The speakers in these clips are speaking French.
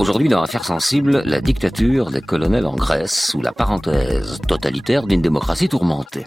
Aujourd'hui, dans Affaires sensibles, la dictature des colonels en Grèce, sous la parenthèse totalitaire d'une démocratie tourmentée.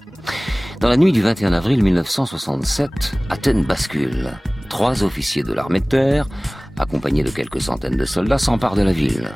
Dans la nuit du 21 avril 1967, Athènes bascule. Trois officiers de l'armée de terre, accompagnés de quelques centaines de soldats, s'emparent de la ville.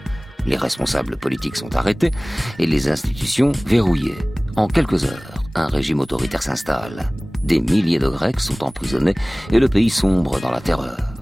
Les responsables politiques sont arrêtés et les institutions verrouillées. En quelques heures, un régime autoritaire s'installe. Des milliers de Grecs sont emprisonnés et le pays sombre dans la terreur.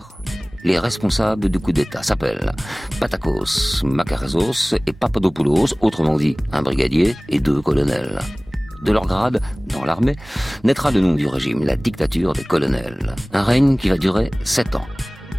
Les responsables du coup d'État s'appellent Patakos, Makarezos et Papadopoulos, autrement dit un brigadier et deux colonels. De leur grade, dans l'armée, naîtra le nom du régime, la dictature des colonels. Un règne qui va durer sept ans.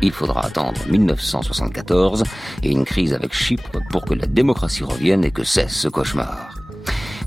Il faudra attendre 1974 et une crise avec Chypre pour que la démocratie revienne et que cesse ce cauchemar.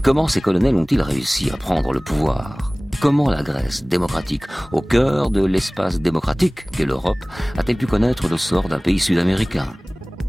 Comment ces colonels ont-ils réussi à prendre le pouvoir? Comment la Grèce démocratique, au cœur de l'espace démocratique qu'est l'Europe, a-t-elle pu connaître le sort d'un pays sud-américain?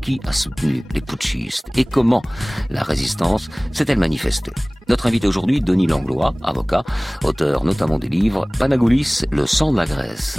Qui a soutenu les putschistes? Et comment la résistance s'est-elle manifestée? Notre invité aujourd'hui, Denis Langlois, avocat, auteur notamment des livres Panagoulis, le sang de la Grèce.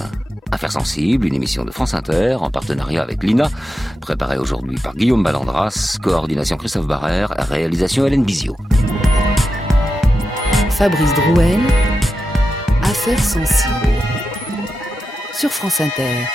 Affaires sensibles, une émission de France Inter en partenariat avec l'INA, préparée aujourd'hui par Guillaume Ballandras, coordination Christophe Barrère, réalisation Hélène Bizio. Fabrice Drouel, Affaires sensibles sur France Inter.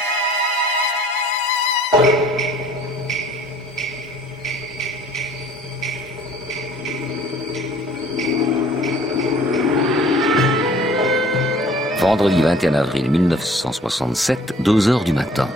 Vendredi 21 avril 1967, 2 heures du matin.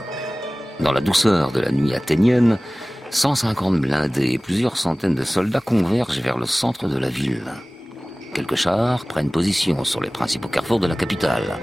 Dans la douceur de la nuit athénienne, 150 blindés et plusieurs centaines de soldats convergent vers le centre de la ville. Quelques chars prennent position sur les principaux carrefours de la capitale.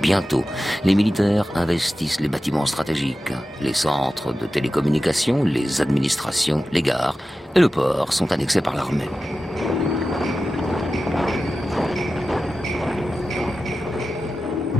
Bientôt, les militaires investissent les bâtiments stratégiques. Les centres de télécommunications, les administrations, les gares et le port sont annexés par l'armée.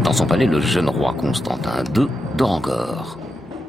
Dans son palais, le jeune roi Constantin II dort encore.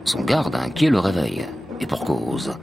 Son garde inquiet le réveille. Et pour cause.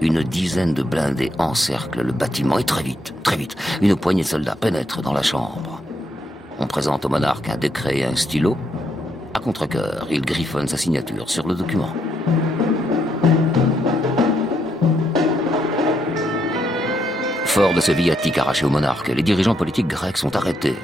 Une dizaine de blindés encerclent le bâtiment et très vite, très vite, une poignée de soldats pénètre dans la chambre. On présente au monarque un décret et un stylo. À contre-cœur, il griffonne sa signature sur le document. Fort de ce viatique arraché au monarque, les dirigeants politiques grecs sont arrêtés.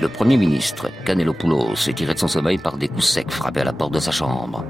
Le premier ministre, Kanelopoulos, est tiré de son sommeil par des coups secs frappés à la porte de sa chambre.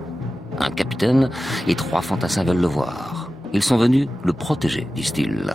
Un capitaine et trois fantassins veulent le voir. Ils sont venus le protéger, disent-ils.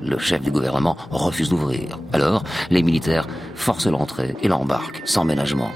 Le chef du gouvernement refuse d'ouvrir. Alors, les militaires forcent l'entrée et l'embarquent sans ménagement.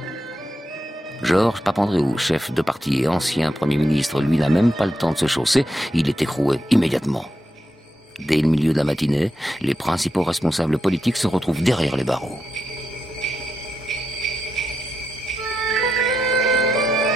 Georges Papandréou, chef de parti et ancien Premier ministre, lui n'a même pas le temps de se chausser, il est écroué immédiatement. Dès le milieu de la matinée, les principaux responsables politiques se retrouvent derrière les barreaux.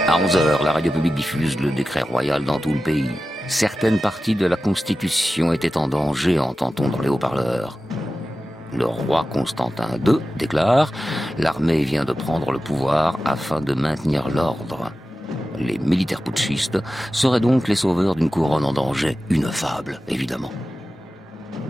À 11 heures, la radio publique diffuse le décret royal dans tout le pays. Certaines parties de la Constitution étaient en danger, entend-on dans les haut-parleurs. Le roi Constantin II déclare L'armée vient de prendre le pouvoir afin de maintenir l'ordre. Les militaires putschistes seraient donc les sauveurs d'une couronne en danger. Une fable, évidemment.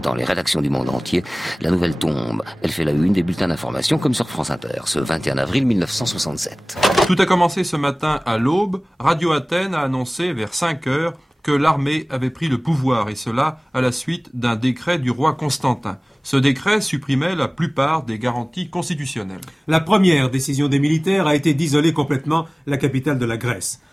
Dans les rédactions du monde entier, la nouvelle tombe. Elle fait la une des bulletins d'information comme sur France Inter, ce 21 avril 1967. Tout a commencé ce matin à l'aube. Radio Athènes a annoncé vers 5 heures que l'armée avait pris le pouvoir, et cela à la suite d'un décret du roi Constantin. Ce décret supprimait la plupart des garanties constitutionnelles. La première décision des militaires a été d'isoler complètement la capitale de la Grèce.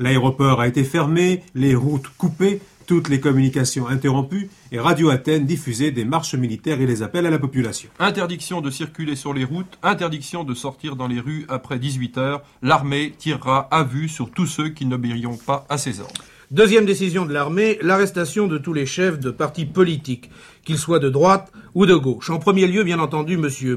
L'aéroport a été fermé, les routes coupées, toutes les communications interrompues et Radio Athènes diffusait des marches militaires et les appels à la population. Interdiction de circuler sur les routes, interdiction de sortir dans les rues après 18 heures. L'armée tirera à vue sur tous ceux qui n'obéiront pas à ses ordres. Deuxième décision de l'armée, l'arrestation de tous les chefs de partis politiques, qu'ils soient de droite ou de gauche. En premier lieu, bien entendu, M.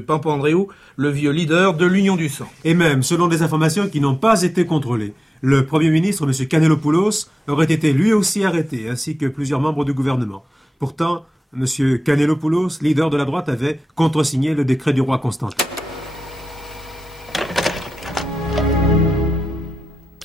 Pampandréou, le vieux leader de l'Union du Sang. Et même, selon des informations qui n'ont pas été contrôlées, le Premier ministre, M. Canelopoulos, aurait été lui aussi arrêté, ainsi que plusieurs membres du gouvernement. Pourtant, M. Canelopoulos, leader de la droite, avait contresigné le décret du roi Constantin.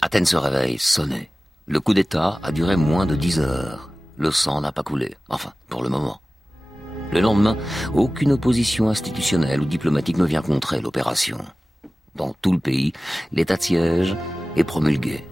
Athènes se réveille, sonné. Le coup d'État a duré moins de dix heures. Le sang n'a pas coulé. Enfin, pour le moment. Le lendemain, aucune opposition institutionnelle ou diplomatique ne vient contrer l'opération. Dans tout le pays, l'état de siège est promulgué.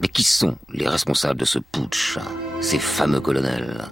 Mais qui sont les responsables de ce putsch Ces fameux colonels?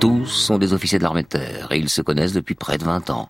Tous sont des officiers de l'armée de terre et ils se connaissent depuis près de 20 ans.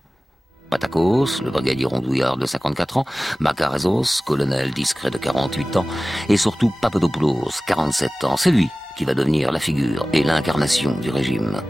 Patakos, le brigadier rondouillard de 54 ans, Makarezos, colonel discret de 48 ans, et surtout Papadopoulos, 47 ans. C'est lui qui va devenir la figure et l'incarnation du régime.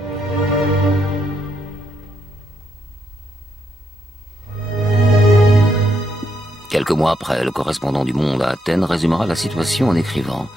Quelques mois après, le correspondant du Monde à Athènes résumera la situation en écrivant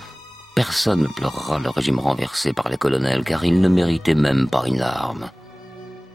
Personne ne pleurera le régime renversé par les colonels car ils ne méritaient même pas une larme.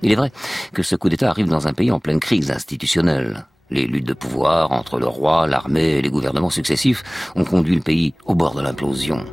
Il est vrai que ce coup d'État arrive dans un pays en pleine crise institutionnelle. Les luttes de pouvoir entre le roi, l'armée et les gouvernements successifs ont conduit le pays au bord de l'implosion.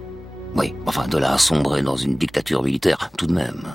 Oui, enfin de là à sombrer dans une dictature militaire, tout de même.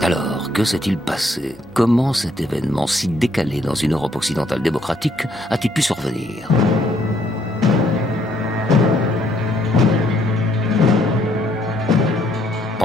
Alors, que s'est-il passé? Comment cet événement si décalé dans une Europe occidentale démocratique a-t-il pu survenir?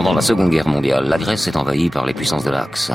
Pendant la Seconde Guerre mondiale, la Grèce est envahie par les puissances de l'Axe.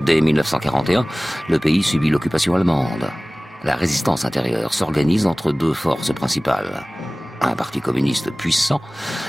Dès 1941, le pays subit l'occupation allemande. La résistance intérieure s'organise entre deux forces principales. Un parti communiste puissant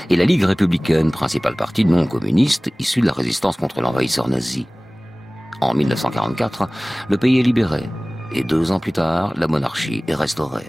et la Ligue républicaine, principal parti non communiste issu de la résistance contre l'envahisseur nazi. En 1944, le pays est libéré et deux ans plus tard, la monarchie est restaurée.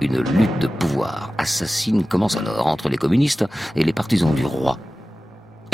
Une lutte de pouvoir assassine commence alors entre les communistes et les partisans du roi.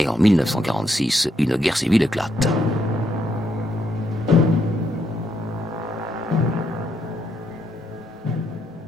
Et en 1946, une guerre civile éclate.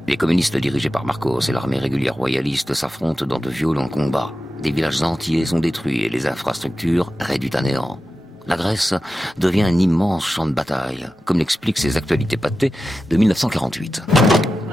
Les communistes dirigés par Marcos et l'armée régulière royaliste s'affrontent dans de violents combats. Des villages entiers sont détruits et les infrastructures réduites à néant. La Grèce devient un immense champ de bataille, comme l'expliquent ces actualités pâtées de 1948.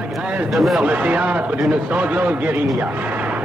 La Grèce demeure le théâtre d'une sanglante guérilla.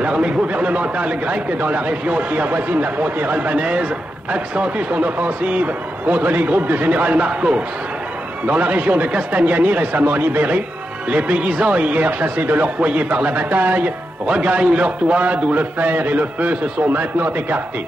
L'armée gouvernementale grecque dans la région qui avoisine la frontière albanaise accentue son offensive contre les groupes de général Marcos. Dans la région de Castagnani récemment libérée, les paysans hier chassés de leur foyer par la bataille regagnent leur toit d'où le fer et le feu se sont maintenant écartés.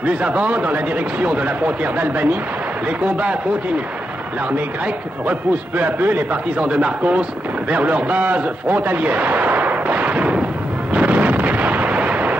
Plus avant, dans la direction de la frontière d'Albanie, les combats continuent. L'armée grecque repousse peu à peu les partisans de Marcos vers leur base frontalière.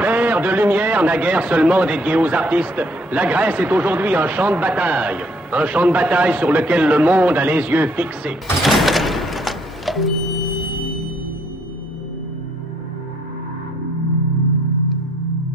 Terre de lumière naguère seulement dédiée aux artistes, la Grèce est aujourd'hui un champ de bataille. Un champ de bataille sur lequel le monde a les yeux fixés.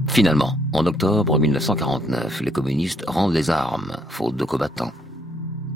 Finalement, en octobre 1949, les communistes rendent les armes, faute de combattants.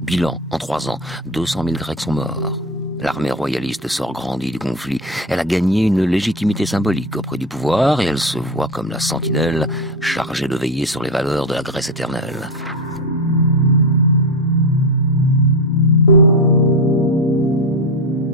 Bilan, en trois ans, 200 000 Grecs sont morts. L'armée royaliste sort grandie du conflit. Elle a gagné une légitimité symbolique auprès du pouvoir et elle se voit comme la sentinelle chargée de veiller sur les valeurs de la Grèce éternelle.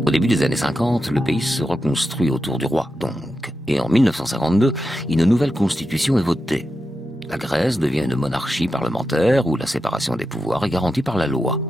Au début des années 50, le pays se reconstruit autour du roi, donc. Et en 1952, une nouvelle constitution est votée. La Grèce devient une monarchie parlementaire où la séparation des pouvoirs est garantie par la loi.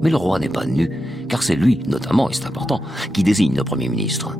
Mais le roi n'est pas nu, car c'est lui, notamment, et c'est important, qui désigne le Premier ministre.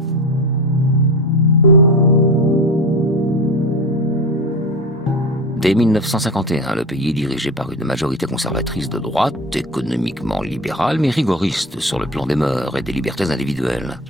Dès 1951, le pays est dirigé par une majorité conservatrice de droite, économiquement libérale, mais rigoriste sur le plan des mœurs et des libertés individuelles.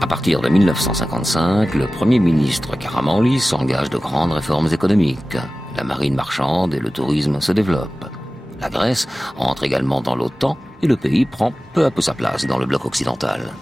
À partir de 1955, le Premier ministre Karamanlis s'engage de grandes réformes économiques. La marine marchande et le tourisme se développent. La Grèce entre également dans l'OTAN et le pays prend peu à peu sa place dans le bloc occidental.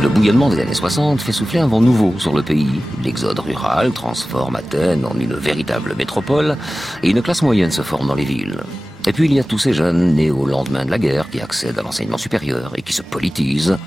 Le bouillonnement des années 60 fait souffler un vent nouveau sur le pays. L'exode rural transforme Athènes en une véritable métropole et une classe moyenne se forme dans les villes. Et puis il y a tous ces jeunes nés au lendemain de la guerre qui accèdent à l'enseignement supérieur et qui se politisent.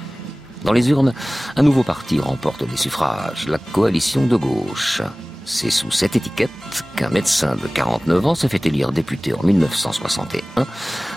Dans les urnes, un nouveau parti remporte les suffrages, la coalition de gauche. C'est sous cette étiquette qu'un médecin de 49 ans se fait élire député en 1961,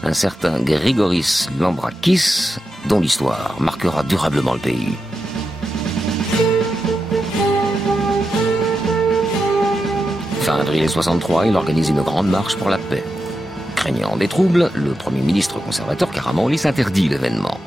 un certain Grigoris Lambrakis, dont l'histoire marquera durablement le pays. Fin avril 63, il organise une grande marche pour la paix. Craignant des troubles, le Premier ministre conservateur Karamanlis interdit l'événement.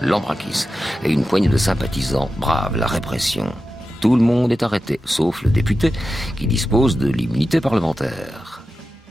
Lambrakis et une poignée de sympathisants bravent la répression. Tout le monde est arrêté, sauf le député qui dispose de l'immunité parlementaire.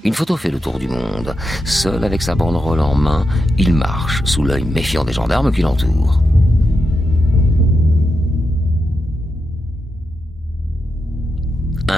Une photo fait le tour du monde. Seul avec sa banderole en main, il marche sous l'œil méfiant des gendarmes qui l'entourent.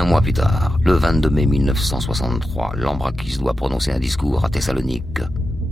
Un mois plus tard, le 22 mai 1963, Lambrakis doit prononcer un discours à Thessalonique.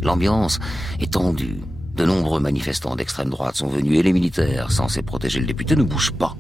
L'ambiance est tendue. De nombreux manifestants d'extrême droite sont venus et les militaires, censés protéger le député, ne bougent pas.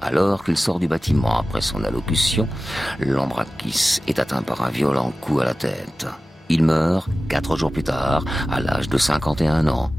Alors qu'il sort du bâtiment après son allocution, Lambrakis est atteint par un violent coup à la tête. Il meurt quatre jours plus tard, à l'âge de 51 ans.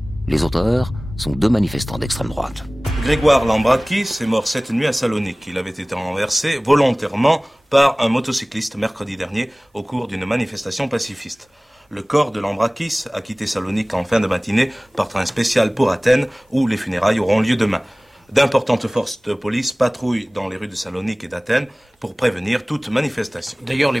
Les auteurs sont deux manifestants d'extrême droite. Grégoire Lambrakis est mort cette nuit à Salonique. Il avait été renversé volontairement par un motocycliste mercredi dernier au cours d'une manifestation pacifiste. Le corps de Lambrakis a quitté Salonique en fin de matinée par train spécial pour Athènes où les funérailles auront lieu demain. D'importantes forces de police patrouillent dans les rues de Salonique et d'Athènes pour prévenir toute manifestation. D'ailleurs, les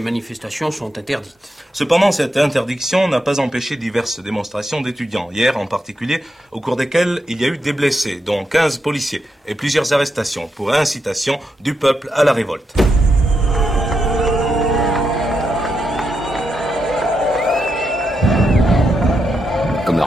manifestations sont interdites. Cependant, cette interdiction n'a pas empêché diverses démonstrations d'étudiants, hier en particulier, au cours desquelles il y a eu des blessés, dont 15 policiers, et plusieurs arrestations pour incitation du peuple à la révolte.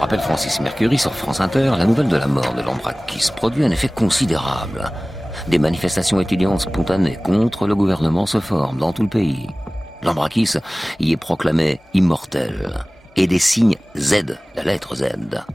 Rappelle Francis Mercury sur France Inter, la nouvelle de la mort de Lambrakis produit un effet considérable. Des manifestations étudiantes spontanées contre le gouvernement se forment dans tout le pays. Lambrakis y est proclamé immortel. Et des signes Z, la lettre Z,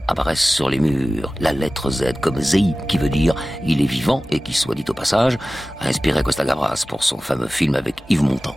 apparaissent sur les murs. La lettre Z comme ZI, qui veut dire il est vivant et qui, soit dit au passage, a inspiré Costa Gavras pour son fameux film avec Yves Montand.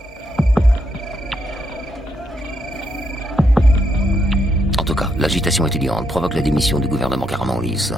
L'agitation étudiante provoque la démission du gouvernement Karamanlis.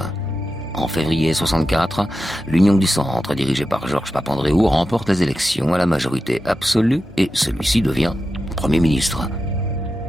En février 64, l'Union du Centre, dirigée par Georges Papandréou, remporte les élections à la majorité absolue et celui-ci devient Premier ministre.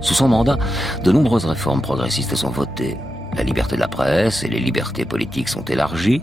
Sous son mandat, de nombreuses réformes progressistes sont votées. La liberté de la presse et les libertés politiques sont élargies,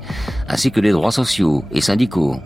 ainsi que les droits sociaux et syndicaux.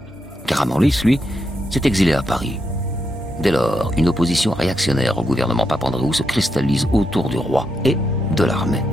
Karamanlis, lui, s'est exilé à Paris. Dès lors, une opposition réactionnaire au gouvernement Papandréou se cristallise autour du roi et de l'armée.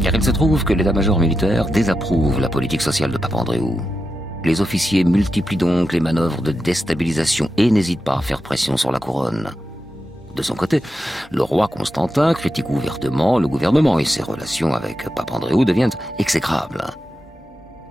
Car il se trouve que l'état-major militaire désapprouve la politique sociale de Papandréou. Les officiers multiplient donc les manœuvres de déstabilisation et n'hésitent pas à faire pression sur la couronne. De son côté, le roi Constantin critique ouvertement le gouvernement et ses relations avec Papandréou deviennent exécrables.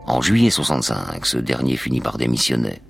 En juillet 65, ce dernier finit par démissionner.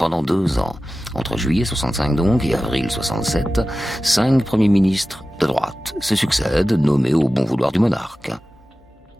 Pendant deux ans, entre juillet 65 donc et avril 67, cinq premiers ministres de droite se succèdent, nommés au bon vouloir du monarque.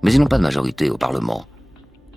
Mais ils n'ont pas de majorité au Parlement.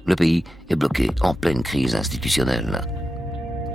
Le pays est bloqué en pleine crise institutionnelle.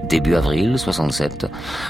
Début avril 67,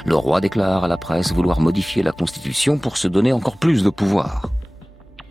le roi déclare à la presse vouloir modifier la Constitution pour se donner encore plus de pouvoir.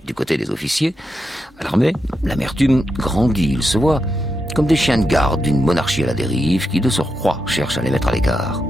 Du côté des officiers, à l'armée, l'amertume grandit. Ils se voient comme des chiens de garde d'une monarchie à la dérive qui, de surcroît, cherche à les mettre à l'écart.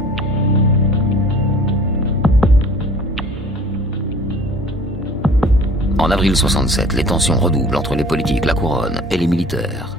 En avril 67, les tensions redoublent entre les politiques, la couronne et les militaires.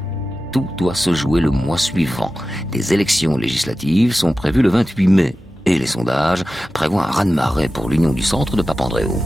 Tout doit se jouer le mois suivant. Des élections législatives sont prévues le 28 mai et les sondages prévoient un raz-de-marée pour l'Union du Centre de Papandréou.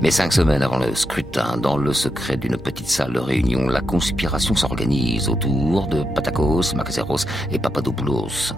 Mais cinq semaines avant le scrutin, dans le secret d'une petite salle de réunion, la conspiration s'organise autour de Patakos, Makaseros et Papadopoulos.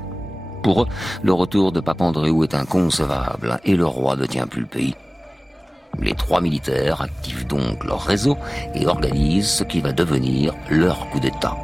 Pour eux, le retour de Papandréou est inconcevable et le roi ne tient plus le pays. Les trois militaires activent donc leur réseau et organisent ce qui va devenir leur coup d'État.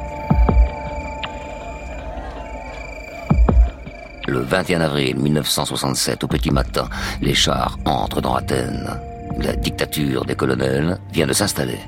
Le 21 avril 1967, au petit matin, les chars entrent dans Athènes. La dictature des colonels vient de s'installer.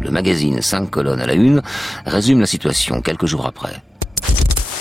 Le magazine 5 colonnes à la une résume la situation quelques jours après.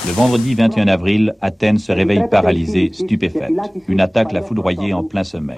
Le vendredi 21 avril, Athènes se réveille paralysée, stupéfaite. Une attaque l'a foudroyée en plein sommeil.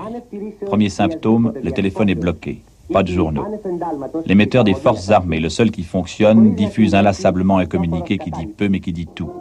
Premier symptôme, le téléphone est bloqué. Pas de journaux. L'émetteur des forces armées, le seul qui fonctionne, diffuse inlassablement un communiqué qui dit peu mais qui dit tout.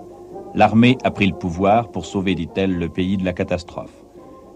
L'armée a pris le pouvoir pour sauver, dit-elle, le pays de la catastrophe.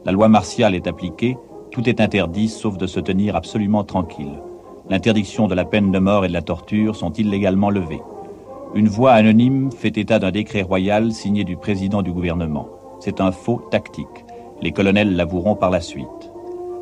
La loi martiale est appliquée, tout est interdit sauf de se tenir absolument tranquille. L'interdiction de la peine de mort et de la torture sont illégalement levées. Une voix anonyme fait état d'un décret royal signé du président du gouvernement. C'est un faux tactique. Les colonels l'avoueront par la suite.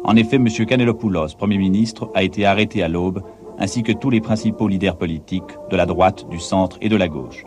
En effet, M. Canelopoulos, Premier ministre, a été arrêté à l'aube, ainsi que tous les principaux leaders politiques de la droite, du centre et de la gauche.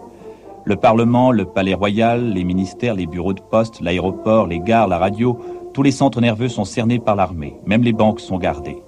Le Parlement, le Palais Royal, les ministères, les bureaux de poste, l'aéroport, les gares, la radio, tous les centres nerveux sont cernés par l'armée, même les banques sont gardées.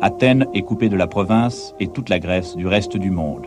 Athènes est coupée de la province et toute la Grèce du reste du monde.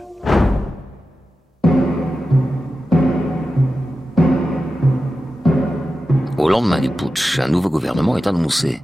Au lendemain du putsch, un nouveau gouvernement est annoncé.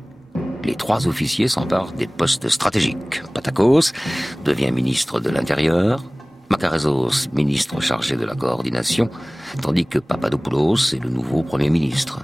Les trois officiers s'emparent des postes stratégiques. Patakos devient ministre de l'Intérieur, Makarezos, ministre chargé de la coordination, tandis que Papadopoulos est le nouveau Premier ministre.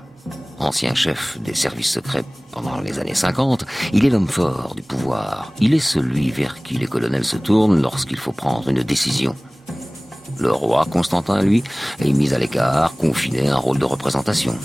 Ancien chef des services secrets pendant les années 50, il est l'homme fort du pouvoir. Il est celui vers qui les colonels se tournent lorsqu'il faut prendre une décision. Le roi Constantin, lui, est mis à l'écart, confiné à un rôle de représentation.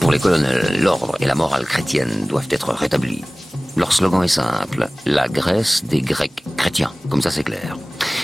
Pour les colonels, l'ordre et la morale chrétienne doivent être rétablis. Leur slogan est simple, la Grèce des Grecs chrétiens, comme ça c'est clair.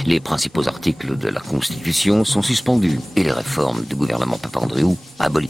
Les principaux articles de la Constitution sont suspendus et les réformes du gouvernement Papandréou abolies.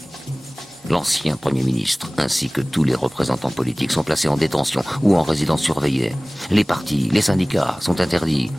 L'ancien Premier ministre ainsi que tous les représentants politiques sont placés en détention ou en résidence surveillée. Les partis, les syndicats sont interdits.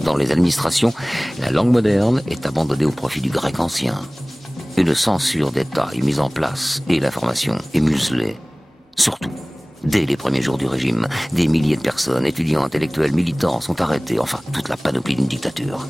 Dans les administrations, la langue moderne est abandonnée au profit du grec ancien. Une censure d'État est mise en place et l'information est muselée. Surtout, Dès les premiers jours du régime, des milliers de personnes, étudiants, intellectuels, militants, sont arrêtés. Enfin, toute la panoplie d'une dictature.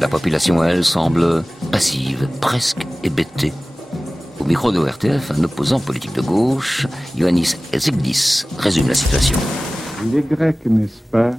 La population, elle, semble passive, presque hébétée. Au micro de RTF, un opposant politique de gauche, Ioannis Ezegdis, résume la situation. Les Grecs, n'est-ce pas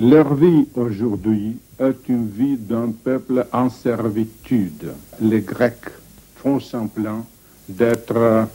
Leur vie aujourd'hui est une vie d'un peuple en servitude. Les Grecs font semblant d'être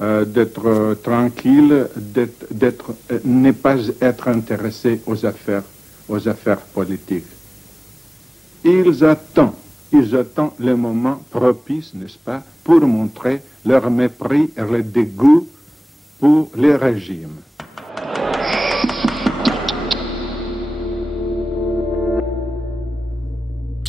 euh, d'être tranquilles, d'être euh, ne pas être intéressés aux affaires aux affaires politiques. Ils attendent, ils attendent le moment propice, n'est-ce pas, pour montrer leur mépris et leur dégoût pour les régimes.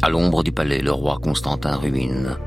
À l'ombre du palais, le roi Constantin rumine.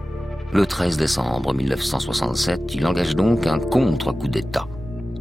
Le 13 décembre 1967, il engage donc un contre-coup d'État.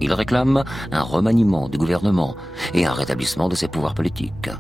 Il réclame un remaniement du gouvernement et un rétablissement de ses pouvoirs politiques.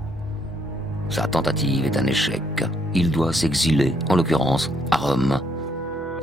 Sa tentative est un échec. Il doit s'exiler, en l'occurrence à Rome.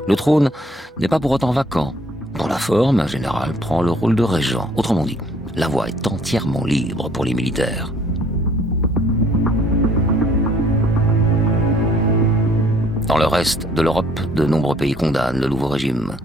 Le trône n'est pas pour autant vacant. Dans la forme, un général prend le rôle de régent. Autrement dit, la voie est entièrement libre pour les militaires. Dans le reste de l'Europe, de nombreux pays condamnent le nouveau régime.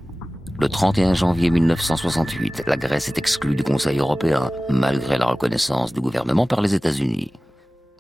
Le 31 janvier 1968, la Grèce est exclue du Conseil européen, malgré la reconnaissance du gouvernement par les États-Unis.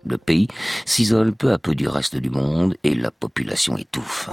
Le pays s'isole peu à peu du reste du monde et la population étouffe.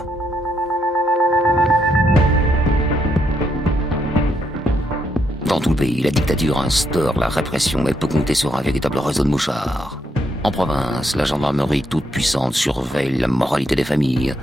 Dans tout le pays, la dictature instaure la répression et peut compter sur un véritable réseau de mouchards. En province, la gendarmerie toute puissante surveille la moralité des familles.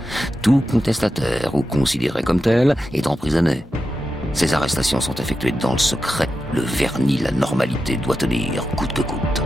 Tout contestataire ou considéré comme tel est emprisonné. Ces arrestations sont effectuées dans le secret. Le vernis, la normalité doit tenir coûte que coûte.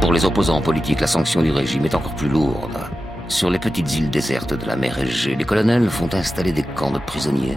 Pour les opposants politiques, la sanction du régime est encore plus lourde. Sur les petites îles désertes de la mer Égée, les colonels font installer des camps de prisonniers.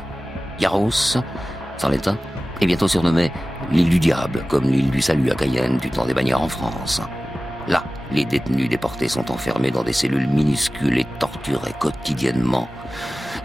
Yaros, sans l'État, est bientôt surnommé l'île du diable, comme l'île du salut à Cayenne du temps des bagnards en France. Là, les détenus déportés sont enfermés dans des cellules minuscules et torturés quotidiennement.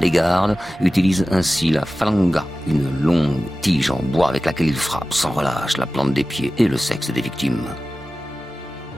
Les gardes utilisent ainsi la falanga, une longue tige en bois avec laquelle ils frappent sans relâche la plante des pieds et le sexe des victimes.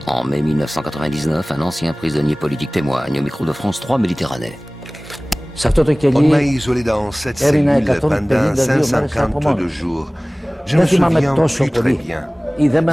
En mai 1999, un ancien prisonnier politique témoigne au micro de France 3 Méditerranée. On m'a isolé dans cette cellule pendant 152 jours. Je me souviens plus très bien.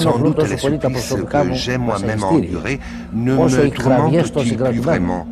Sans doute les supplices que j'ai moi-même endurés ne me tourmentent-ils plus vraiment?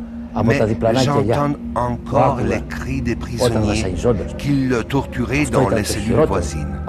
Mais j'entends encore les cris des prisonniers qu'ils torturaient dans les cellules voisines.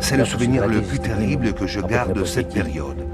C'est le souvenir le plus terrible que je garde de cette période.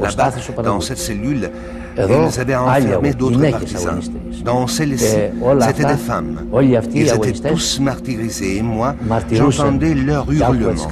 Là-bas, dans cette cellule, ils avaient enfermé d'autres partisans. Dans celle-ci, c'étaient des femmes. Ils étaient tous martyrisés et moi, j'entendais leurs hurlements.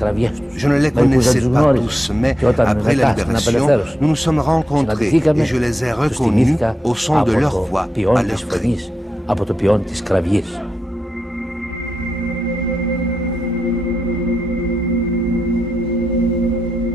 Je ne les connaissais pas tous, mais après la libération, nous nous sommes rencontrés et je les ai reconnus au son de leur voix, à leur cri.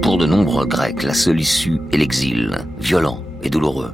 Pour de nombreux Grecs, la seule issue est l'exil, violent et douloureux.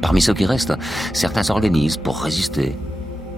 Parmi ceux qui restent, certains s'organisent pour résister.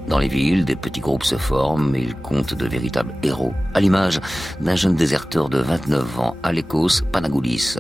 Dans les villes, des petits groupes se forment et ils comptent de véritables héros, à l'image d'un jeune déserteur de 29 ans, Alekos Panagoulis.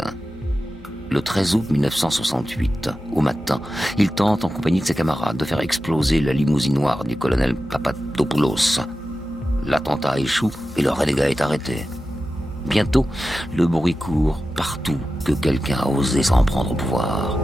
Le 13 août 1968, au matin, il tente en compagnie de ses camarades de faire exploser la limousine noire du colonel Papadopoulos. L'attentat échoue et le renégat est arrêté. Bientôt, le bruit court partout que quelqu'un a osé s'en prendre au pouvoir.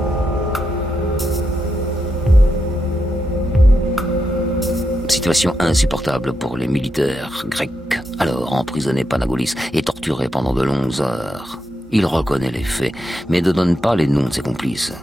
Situation insupportable pour les militaires grecs, alors emprisonnés Panagoulis et torturés pendant de longues heures. Il reconnaît les faits, mais ne donne pas les noms de ses complices.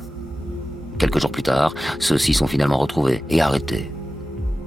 Quelques jours plus tard, ceux-ci sont finalement retrouvés et arrêtés.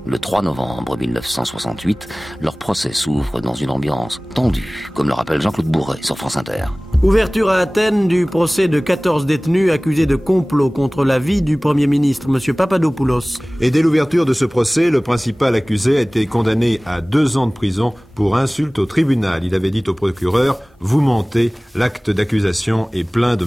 Le 3 novembre 1968, leur procès s'ouvre dans une ambiance tendue, comme le rappelle Jean-Claude Bourret sur France Inter. Ouverture à Athènes du procès de 14 détenus accusés de complot contre la vie du Premier ministre, M. Papadopoulos. Et dès l'ouverture de ce procès, le principal accusé a été condamné à deux ans de prison pour insulte au tribunal. Il avait dit au procureur Vous mentez, l'acte d'accusation est plein de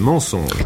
mensonges.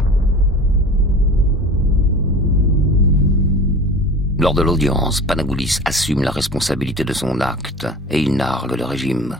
Lors de l'audience, Panagoulis assume la responsabilité de son acte et il nargue le régime.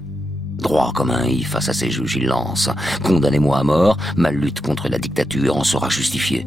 Droit comme un i face à ses juges, il lance. Condamnez-moi à mort, ma lutte contre la dictature en sera justifiée.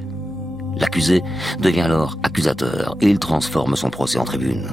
L'accusé devient alors accusateur et il transforme son procès en tribune.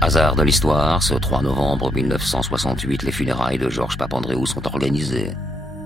Hasard de l'histoire, ce 3 novembre 1968, les funérailles de Georges Papandréou sont organisées.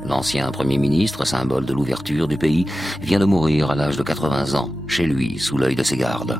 L'ancien Premier ministre, symbole de l'ouverture du pays, vient de mourir à l'âge de 80 ans, chez lui, sous l'œil de ses gardes.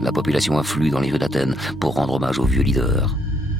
La population afflue dans les rues d'Athènes pour rendre hommage au vieux leader.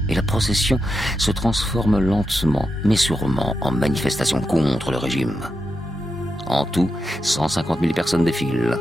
Et la procession se transforme lentement, mais sûrement, en manifestation contre le régime. En tout, 150 000 personnes défilent.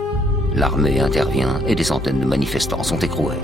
L'armée intervient et des centaines de manifestants sont écroués.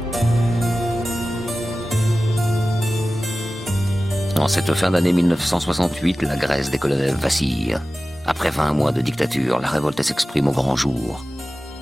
En cette fin d'année 1968, la Grèce des colonels vacille. Après 20 mois de dictature, la révolte s'exprime au grand jour.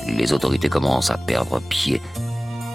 Les autorités commencent à perdre pied.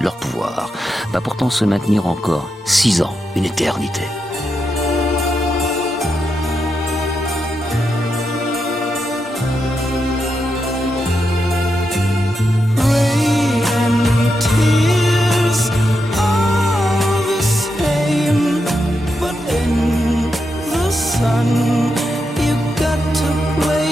Leur pouvoir va pourtant se maintenir encore six ans, une éternité.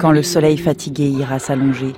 Quand le soleil fatigué ira s'allonger,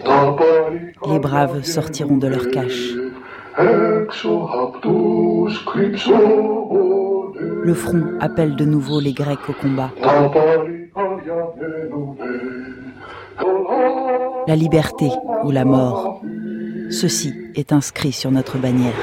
les braves sortiront de leur cache. Le front appelle de nouveau les Grecs au combat. La liberté ou la mort, ceci est inscrit sur notre bannière.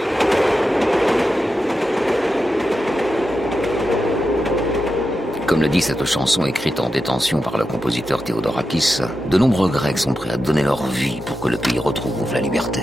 Comme le dit cette chanson écrite en détention par le compositeur Théodorakis, de nombreux Grecs sont prêts à donner leur vie pour que le pays retrouve la liberté.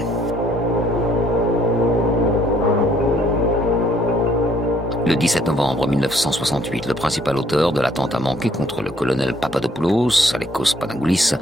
Le 17 novembre 1968, le principal auteur de l'attentat manqué contre le colonel Papadopoulos, Alekos Panagoulis,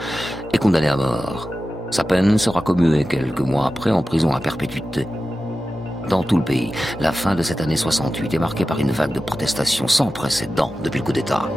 est condamné à mort. Sa peine sera commuée quelques mois après en prison à perpétuité. Dans tout le pays, la fin de cette année 68 est marquée par une vague de protestations sans précédent depuis le coup d'État.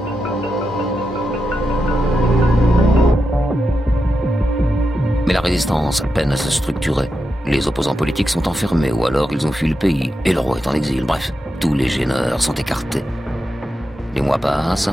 Mais la résistance peine à se structurer. Les opposants politiques sont enfermés ou alors ils ont fui le pays et le roi est en exil. Bref, tous les gêneurs sont écartés. Les mois passent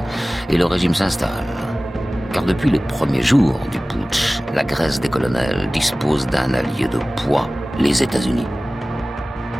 et le régime s'installe. Car depuis les premiers jours du putsch, la Grèce des colonels dispose d'un allié de poids, les États-Unis.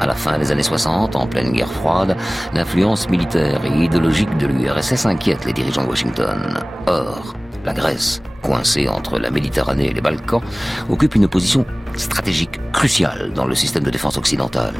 À la fin des années 60, en pleine guerre froide, l'influence militaire et idéologique de l'URSS inquiète les dirigeants de Washington. Or, la Grèce, coincée entre la Méditerranée et les Balkans, occupe une position stratégique cruciale dans le système de défense occidental.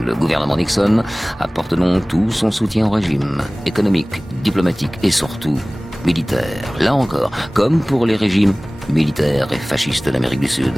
Le gouvernement Nixon apporte donc tout son soutien au régime, économique, diplomatique et surtout militaire. Là encore, comme pour les régimes militaires et fascistes d'Amérique du Sud.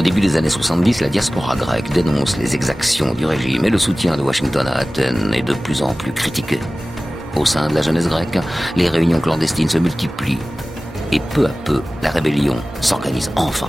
Au début des années 70, la diaspora grecque dénonce les exactions du régime et le soutien de Washington à Athènes est de plus en plus critiqué. Au sein de la jeunesse grecque, les réunions clandestines se multiplient et peu à peu, la rébellion s'organise enfin.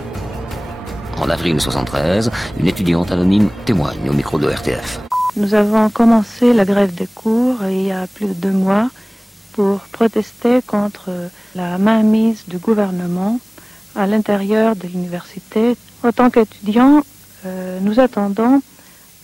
En avril 73, une étudiante anonyme témoigne au micro de RTF. Nous avons commencé la grève des cours il y a plus de deux mois pour protester contre la mainmise du gouvernement à l'intérieur de l'université. En tant qu'étudiants, euh, nous attendons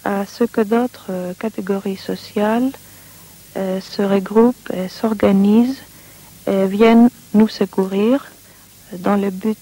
à ce que d'autres euh, catégories sociales euh, se regroupent et s'organisent et viennent nous secourir dans le but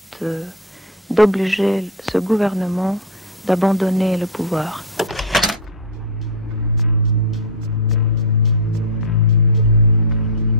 d'obliger ce gouvernement d'abandonner le pouvoir.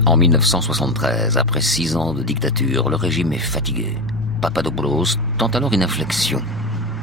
En 1973, après six ans de dictature, le régime est fatigué. Papadopoulos tente alors une inflexion.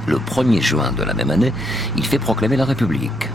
Le 1er juin de la même année, il fait proclamer la République.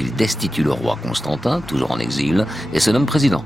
Il destitue le roi Constantin, toujours en exil, et se nomme président.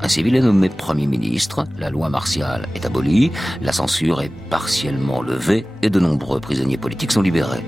Un civil est nommé Premier ministre, la loi martiale est abolie, la censure est partiellement levée et de nombreux prisonniers politiques sont libérés.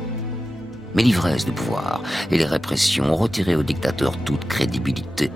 Mais l'ivresse du pouvoir et les répressions ont retiré au dictateur toute crédibilité.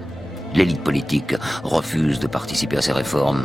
L'élite politique refuse de participer à ces réformes.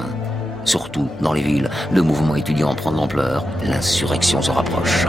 Surtout dans les villes, le mouvement étudiant prend de l'ampleur, l'insurrection se rapproche.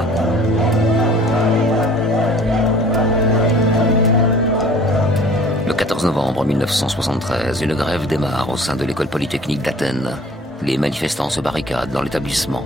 Le 14 novembre 1973, une grève démarre au sein de l'école polytechnique d'Athènes. Les manifestants se barricadent dans l'établissement.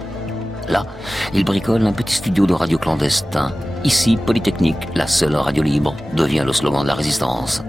Là, ils bricolent un petit studio de radio clandestin. Ici, Polytechnique, la seule radio libre, devient le slogan de la résistance.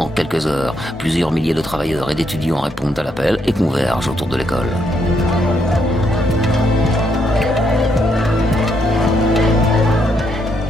En quelques heures, plusieurs milliers de travailleurs et d'étudiants répondent à l'appel et convergent autour de l'école.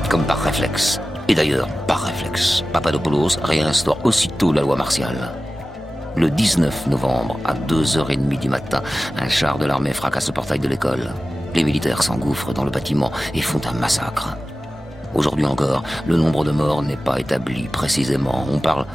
Comme par réflexe, et d'ailleurs par réflexe, Papadopoulos réinstaure aussitôt la loi martiale. Le 19 novembre, à 2h30 du matin, un char de l'armée fracasse le portail de l'école. Les militaires s'engouffrent dans le bâtiment et font un massacre. Aujourd'hui encore, le nombre de morts n'est pas établi précisément. On parle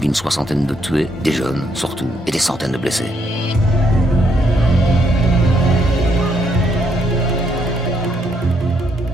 d'une soixantaine de tués, des jeunes surtout, et des centaines de blessés.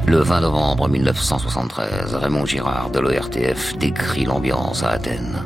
Le 20 novembre 1973, Raymond Girard de l'ORTF décrit l'ambiance à Athènes.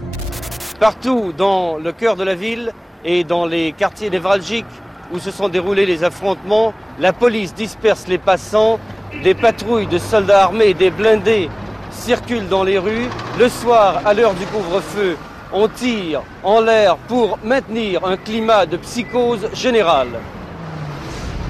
Partout dans le cœur de la ville et dans les quartiers névralgiques où se sont déroulés les affrontements, la police disperse les passants, des patrouilles de soldats armés et des blindés circulent dans les rues. Le soir, à l'heure du couvre-feu, on tire en l'air pour maintenir un climat de psychose générale.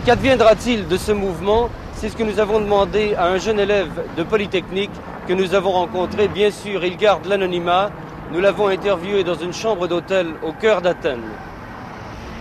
Qu'adviendra-t-il de ce mouvement? C'est ce que nous avons demandé à un jeune élève de Polytechnique que nous avons rencontré. Bien sûr, il garde l'anonymat. Nous l'avons interviewé dans une chambre d'hôtel au cœur d'Athènes.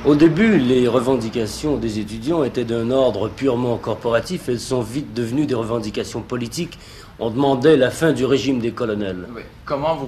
Au début, les revendications des étudiants étaient d'un ordre purement corporatif. Elles sont vite devenues des revendications politiques. On demandait la fin du régime des colonels. Comment vous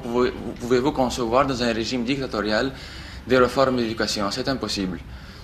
pouvez-vous concevoir dans un régime dictatorial des réformes d'éducation? C'est impossible.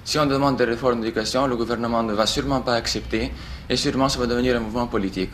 Si on demande des réformes d'éducation, le gouvernement ne va sûrement pas accepter et sûrement ça va devenir un mouvement politique.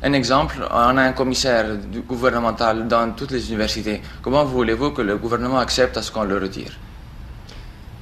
Un exemple, on a un commissaire gouvernemental dans toutes les universités. Comment voulez-vous que le gouvernement accepte à ce qu'on le retire?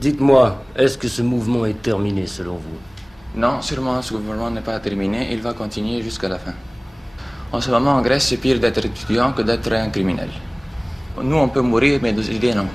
Dites-moi, est-ce que ce mouvement est terminé selon vous Non, sûrement ce gouvernement n'est pas terminé, il va continuer jusqu'à la fin. En ce moment, en Grèce, c'est pire d'être étudiant que d'être un criminel. Nous, on peut mourir, mais nos idées, non.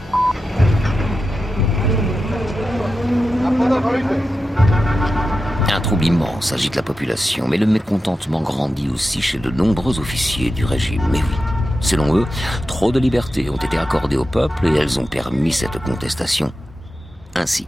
Un trouble immense agite la population, mais le mécontentement grandit aussi chez de nombreux officiers du régime. Mais oui, selon eux, trop de libertés ont été accordées au peuple et elles ont permis cette contestation. Ainsi,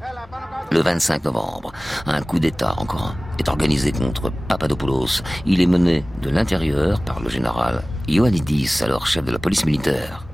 le 25 novembre, un coup d'État, encore un, est organisé contre Papadopoulos. Il est mené de l'intérieur par le général Ioannidis, alors chef de la police militaire.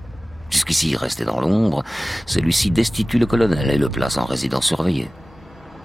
Jusqu'ici resté dans l'ombre, celui-ci destitue le colonel et le place en résidence surveillée.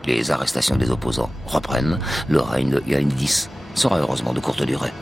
Les arrestations des opposants reprennent. Le règne de Ioannidis sera heureusement de courte durée.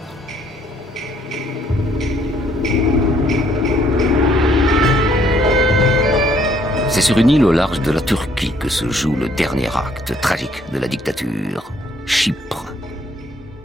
C'est sur une île au large de la Turquie que se joue le dernier acte tragique de la dictature, Chypre.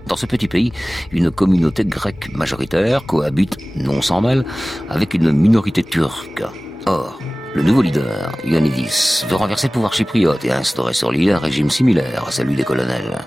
Dans ce petit pays, une communauté grecque majoritaire cohabite, non sans mal, avec une minorité turque. Or, le nouveau leader, Ioannidis, veut renverser le pouvoir chypriote et instaurer sur l'île un régime similaire à celui des colonels.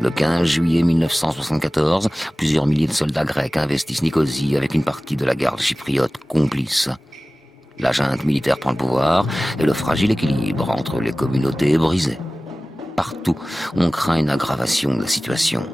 Le 15 juillet 1974, plusieurs milliers de soldats grecs investissent Nicosie avec une partie de la garde chypriote complice. La junte militaire prend le pouvoir et le fragile équilibre entre les communautés est brisé. Partout, on craint une aggravation de la situation.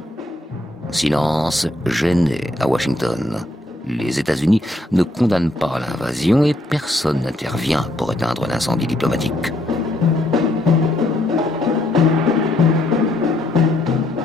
Silence gêné à Washington. Les États-Unis ne condamnent pas l'invasion et personne n'intervient pour éteindre l'incendie diplomatique.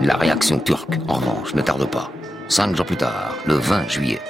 La réaction turque, en revanche, ne tarde pas. Cinq jours plus tard, le 20 juillet,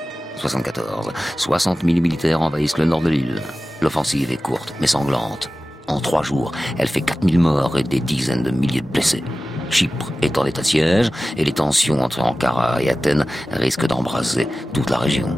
74. 60 000 militaires envahissent le nord de l'île. L'offensive est courte, mais sanglante. En trois jours, elle fait 4000 morts et des dizaines de milliers de blessés. Chypre est en état de siège et les tensions entre Ankara et Athènes risquent d'embraser toute la région.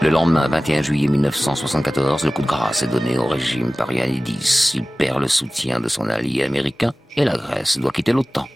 Le lendemain, 21 juillet 1974, le coup de grâce est donné au régime par Ioannidis. Il perd le soutien de son allié américain et la Grèce doit quitter l'OTAN.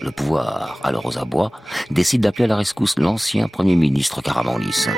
Le pouvoir, alors aux abois, décide d'appeler à la rescousse l'ancien Premier ministre Karamanlis.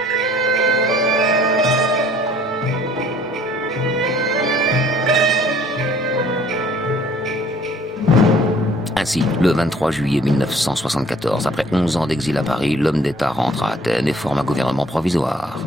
Ainsi, le 23 juillet 1974, après 11 ans d'exil à Paris, l'homme d'État rentre à Athènes et forme un gouvernement provisoire.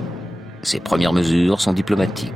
Ses premières mesures sont diplomatiques.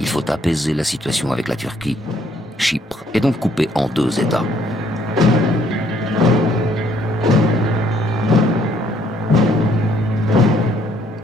Il faut apaiser la situation avec la Turquie. Chypre est donc coupé en deux États.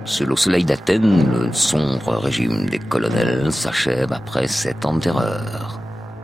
Seul au soleil d'Athènes, le sombre régime des colonels s'achève après sept ans de terreur.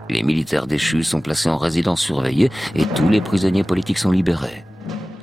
Les militaires déchus sont placés en résidence surveillée et tous les prisonniers politiques sont libérés.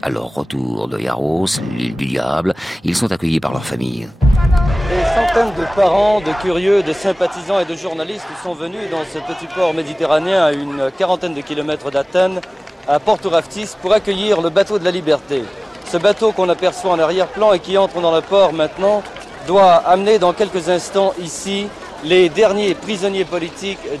À leur retour de Yaros, l'île du diable, ils sont accueillis par leurs familles. Des centaines de parents, de curieux, de sympathisants et de journalistes sont venus dans ce petit port méditerranéen à une quarantaine de kilomètres d'Athènes, à Porto Raftis, pour accueillir le bateau de la liberté. Ce bateau qu'on aperçoit en arrière-plan et qui entre dans le port maintenant doit amener dans quelques instants ici les derniers prisonniers politiques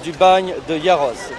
du bagne de Yaros.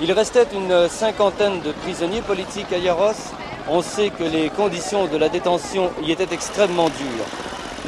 Il restait une cinquantaine de prisonniers politiques à Yaros. On sait que les conditions de la détention y étaient extrêmement dures.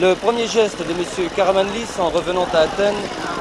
Le premier geste de M. Karamanlis en revenant à Athènes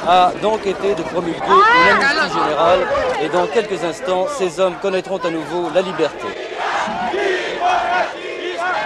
a donc été de promulguer une générale et dans quelques instants, ces hommes connaîtront à nouveau la liberté.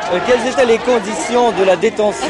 Euh, quelles étaient les conditions de la détention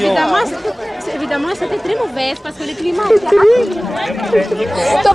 Évidemment, c'était très mauvais parce que le climat. Dans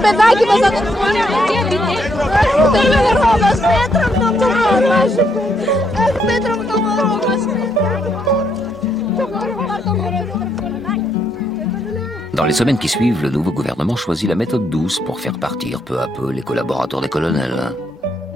Dans les semaines qui suivent, le nouveau gouvernement choisit la méthode douce pour faire partir peu à peu les collaborateurs des colonels.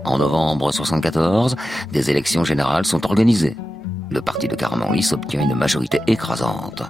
En novembre 74, des élections générales sont organisées. Le parti de Caramanlis obtient une majorité écrasante.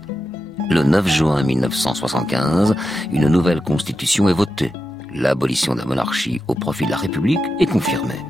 Le 9 juin 1975, une nouvelle constitution est votée. L'abolition de la monarchie au profit de la République est confirmée.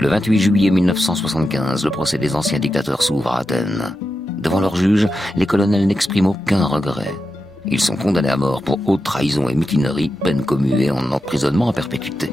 Le 28 juillet 1975, le procès des anciens dictateurs s'ouvre à Athènes. Devant leur juge, les colonels n'expriment aucun regret. Ils sont condamnés à mort pour haute trahison et mutinerie, peine commuée en emprisonnement à perpétuité.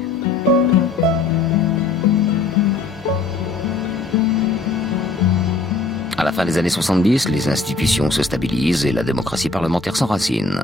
À la fin des années 70, les institutions se stabilisent et la démocratie parlementaire s'enracine.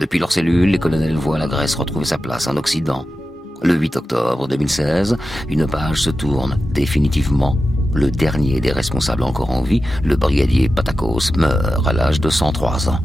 Depuis leur cellule, les colonels voient la Grèce retrouver sa place en Occident. Le 8 octobre 2016, une page se tourne définitivement. Le dernier des responsables encore en vie, le brigadier Patakos, meurt à l'âge de 103 ans.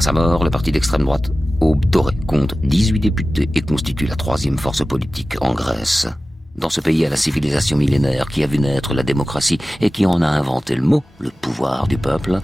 À sa mort, le parti d'extrême droite Aube Doré compte 18 députés et constitue la troisième force politique en Grèce. Dans ce pays à la civilisation millénaire qui a vu naître la démocratie et qui en a inventé le mot, le pouvoir du peuple,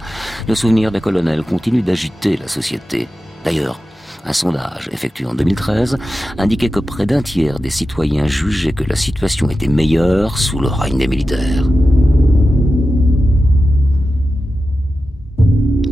le souvenir des colonels continue d'agiter la société. D'ailleurs, un sondage effectué en 2013 indiquait que près d'un tiers des citoyens jugeaient que la situation était meilleure sous le règne des militaires.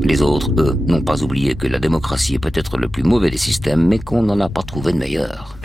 Les autres, eux, n'ont pas oublié que la démocratie est peut-être le plus mauvais des systèmes, mais qu'on n'en a pas trouvé de meilleur.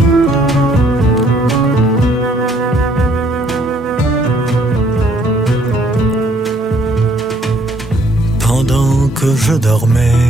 Pendant que je dormais,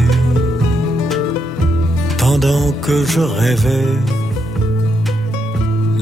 pendant que je rêvais,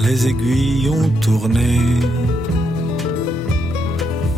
les aiguilles ont tourné.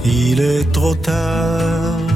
Il est trop tard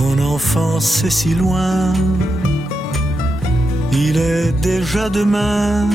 mon enfance est si loin, il est déjà demain.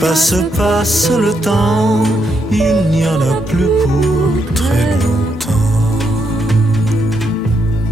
Passe, passe le temps, il n'y en a plus pour très longtemps.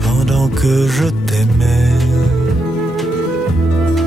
Pendant que je t'aimais,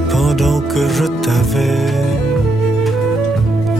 pendant que je t'avais,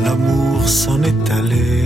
l'amour s'en est allé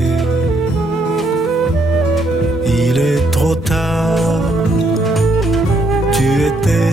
il est trop tard.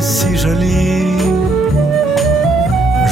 Si jolie.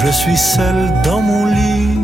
Je suis seul dans mon lit.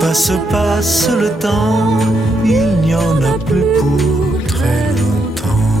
Passe, passe le temps. Il n'y en a plus pour très longtemps.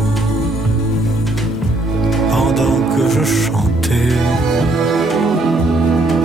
Pendant que je chantais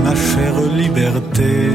ma chère liberté,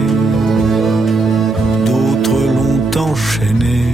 d'autres l'ont enchaîné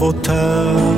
trop tard.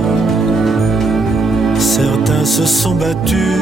Certains se sont battus,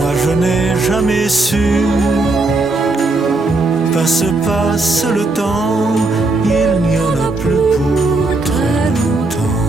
moi je n'ai jamais su. Passe, passe le temps, il n'y en a plus pour très longtemps.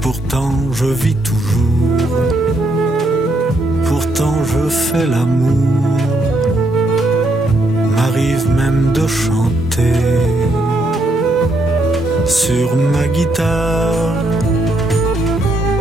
Pourtant je vis toujours, pourtant je fais l'amour, m'arrive même de chanter sur ma guitare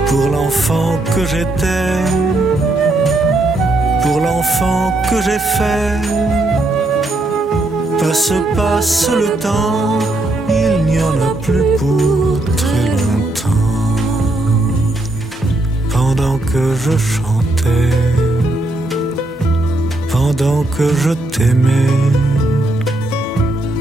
pour l'enfant que j'étais, pour l'enfant que j'ai fait. Passe, passe le temps, il n'y en a plus pour très longtemps. Pendant que je chantais, pendant que je t'aimais,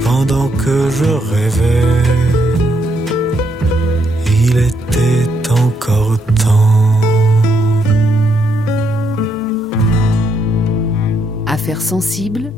pendant que je rêvais Affaires sensibles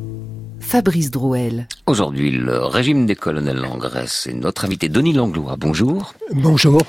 Fabrice Drouel. Aujourd'hui, le régime des colonels en Grèce et notre invité Denis Langlois. Bonjour. Bonjour.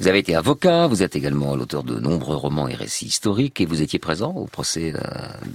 Vous avez été avocat, vous êtes également l'auteur de nombreux romans et récits historiques et vous étiez présent au procès euh,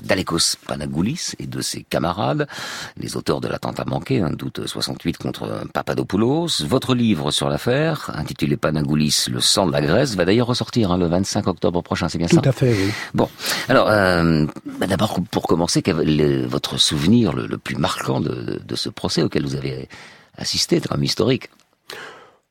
d'Alekos Panagoulis et de ses camarades, les auteurs de l'attentat manqué, un doute 68 contre Papadopoulos. Votre livre sur l'affaire, intitulé Panagoulis, le sang de la Grèce, va d'ailleurs ressortir hein, le 25 octobre prochain, c'est bien ça Tout à fait, oui. Bon, alors, euh, bah, d'abord, pour commencer, quel est votre souvenir le, le plus marquant de, de, ce procès auquel vous avez assisté, drame historique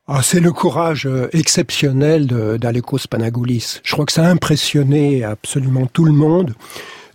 ah, c'est le courage euh, exceptionnel d'Alekos Panagoulis. Je crois que ça a impressionné absolument tout le monde.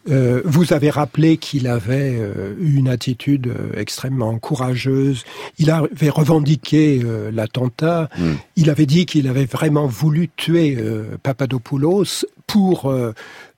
Euh, vous avez rappelé qu'il avait euh, une attitude euh, extrêmement courageuse. Il avait revendiqué l'attentat. Hmm. Il avait dit qu'il avait vraiment voulu tuer Papadopoulos pour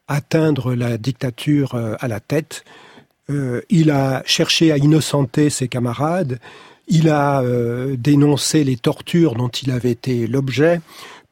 atteindre la dictature à la tête. il a cherché à innocenter ses camarades. Il a dénoncé les tortures dont il avait été l'objet.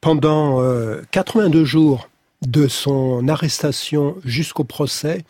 Pendant 82 jours, de son arrestation jusqu'au procès,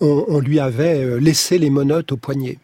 on, lui avait euh, laissé les monotes au poignet.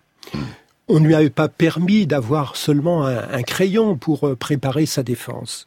On ne lui avait pas permis d'avoir seulement un, crayon pour euh, préparer sa défense.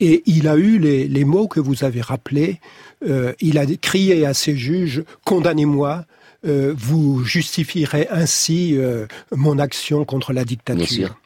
Et il a eu les, mots que vous avez rappelés. Euh, il a crié à ses juges Condamnez-moi, vous justifierez ainsi mon action contre la dictature.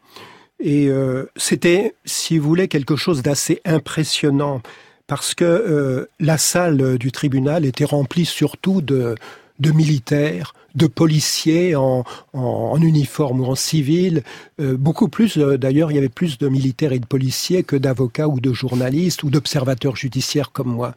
Et c'était, si vous voulez, quelque chose d'assez impressionnant parce que euh, la salle du tribunal était remplie surtout de, de militaires, de policiers en, en, uniforme ou en civil. Euh, beaucoup plus, euh, d'ailleurs, il y avait plus de militaires et de policiers que d'avocats ou de journalistes ou d'observateurs judiciaires comme moi.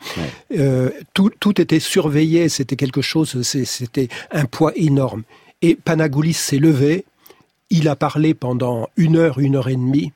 tout, tout était surveillé, c'était quelque chose, c'était un poids énorme. Et Panagoulis s'est levé, il a parlé pendant une heure, une heure et demie,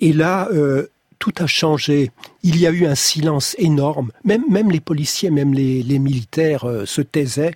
et là, tout a changé. Il y a eu un silence énorme. Même, même les policiers, même les, militaires euh, se taisaient.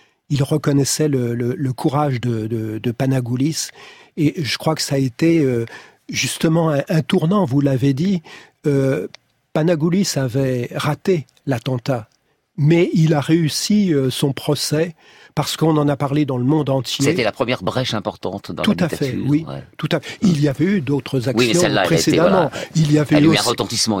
Ils reconnaissaient le, courage de, Panagoulis. Et je crois que ça a été euh, justement un, tournant, vous l'avez dit. Euh, Panagoulis avait raté l'attentat, mais il a réussi son procès parce qu'on en a parlé dans le monde entier. C'était la première brèche importante dans tout la. Tout à fait, oui. Tout à fait. Il y avait eu d'autres actions précédemment. Il y avait eu, un retentissement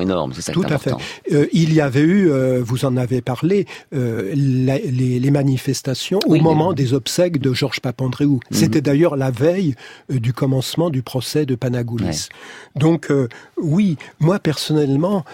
énorme, c'est ça Tout à fait. Euh, il y avait eu, euh, vous en avez parlé, euh, les, les, manifestations au moment des obsèques de Georges Papandréou. Mhm. C'était d'ailleurs la veille du commencement du procès de Panagoulis. Donc oui, moi personnellement,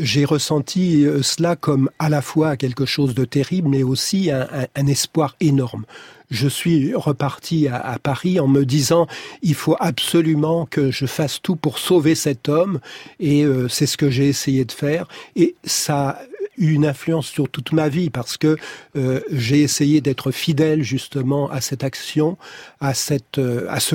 j'ai ressenti cela comme à la fois quelque chose de terrible, mais aussi un, un, un espoir énorme. Je suis reparti à, Paris en me disant il faut absolument que je fasse tout pour sauver cet homme et euh, c'est ce que j'ai essayé de faire et ça a eu une influence sur toute ma vie parce que euh, j'ai essayé d'être fidèle justement à cette action, à cette euh, à ce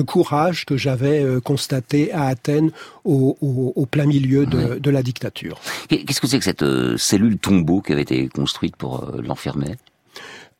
courage que j'avais constaté à Athènes au, plein milieu de, de la dictature. Qu'est-ce que c'est que cette cellule tombeau qui avait été construite pour l'enfermer?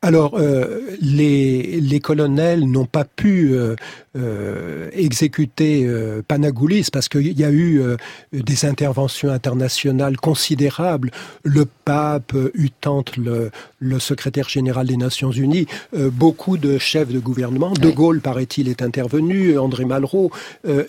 Alors, euh, les, les, colonels n'ont pas pu euh, euh, exécuter euh, Panagoulis parce qu'il y a eu euh, des interventions internationales considérables. Le pape, Utante, le, le secrétaire général des Nations Unies, beaucoup de chefs de gouvernement. De Gaulle, paraît-il, est intervenu, André Malraux.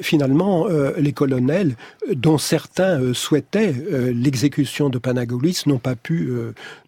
finalement, les colonels, dont certains souhaitaient l'exécution de Panagoulis, n'ont pas pu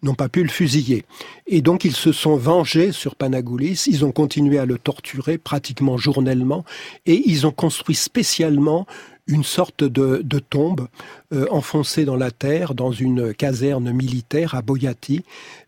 n'ont pas pu le fusiller. Et donc ils se sont vengés sur Panagoulis. Ils ont continué à le torturer pratiquement journalièrement et ils ont construit spécialement une sorte de, tombe euh, enfoncée dans la terre dans une caserne militaire à Boyati.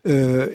Euh,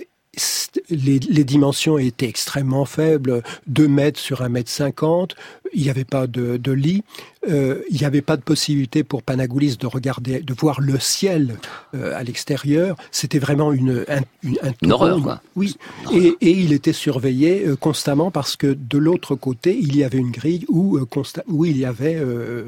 les, dimensions étaient extrêmement faibles, 2 mètres sur 1 mètre 50, il n'y avait pas de, lit, euh, il n'y avait pas de possibilité pour Panagoulis de regarder, de voir le ciel euh, à l'extérieur. C'était vraiment une, une, horreur, quoi. Oui, et, il était surveillé euh, constamment parce que de l'autre côté, il y avait une grille où, où il y avait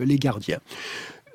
les gardiens.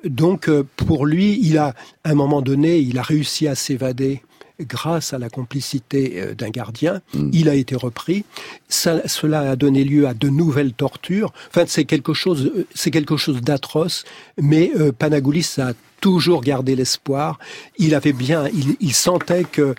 Donc, pour lui, il a, à un moment donné, il a réussi à s'évader grâce à la complicité euh, d'un gardien. Mm. Il a été repris. cela a donné lieu à de nouvelles tortures. Enfin, c'est quelque chose, euh, c'est quelque chose d'atroce. Mais euh, Panagoulis a toujours gardé l'espoir. Il avait bien, il, sentait que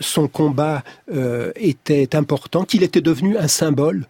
son combat était important, qu'il était devenu un symbole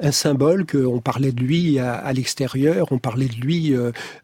un symbole qu'on parlait de lui à, l'extérieur, on parlait de lui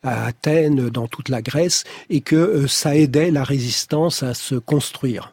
à Athènes, dans toute la Grèce, et que ça aidait la résistance à se construire.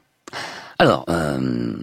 Alors, euh,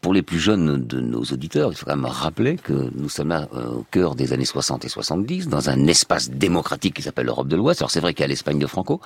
pour les plus jeunes de nos auditeurs, il faut quand même rappeler que nous sommes là euh, au cœur des années 60 et 70, dans un espace démocratique qui s'appelle l'Europe de l'Ouest. Alors c'est vrai qu'il y a l'Espagne de Franco,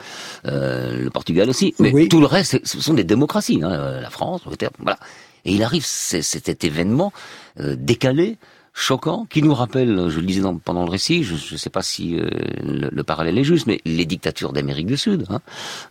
euh, le Portugal aussi, mais tout le reste, ce sont des démocraties. Hein, la France, voilà. Et il arrive cet événement décalé choquant qui nous rappelle, je le disais pendant le récit, je ne sais pas si euh, le, parallèle est juste, mais les dictatures d'Amérique du Sud. Hein,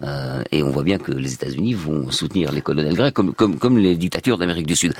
euh, et on voit bien que les États-Unis vont soutenir les colonels grecs comme, comme, comme les dictatures d'Amérique du Sud.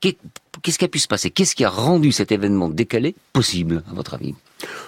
Qu'est-ce qui a pu se passer? Qu'est-ce qui a rendu cet événement décalé? Possible, à votre avis?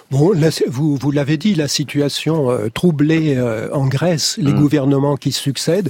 Bon, vous, vous l'avez dit, la situation euh, troublée euh, en Grèce, les mmh. gouvernements qui succèdent,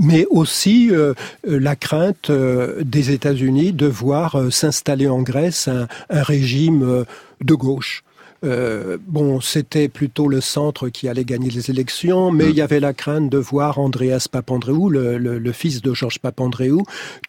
mais aussi euh, la crainte des États-Unis de voir s'installer en Grèce un régime de gauche. Euh, bon, c'était plutôt le centre qui allait gagner les élections, mais mm. il y avait la crainte de voir Andreas Papandreou, le, le, fils de Georges Papandreou,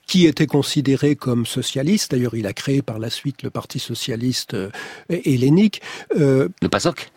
qui était considéré comme socialiste. D'ailleurs, il a créé par la suite le Parti socialiste euh, hellénique. Euh, le PASOK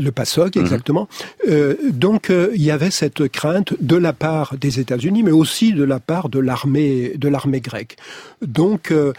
le PASOK, mhm. exactement. Euh, donc, euh, il y avait cette crainte de la part des États-Unis, mais aussi de la part de l'armée de l'armée grecque. Donc, euh,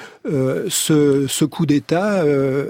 ce, ce, coup d'État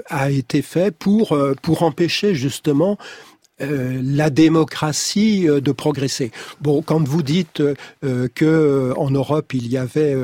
a été fait pour pour empêcher justement euh, la démocratie euh, de progresser. Bon, quand vous dites euh, que en Europe il y avait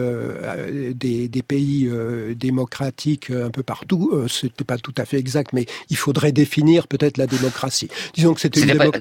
des, des, pays démocratiques un peu partout, c'était pas tout à fait exact, mais il faudrait définir peut-être la démocratie. Disons que c'était une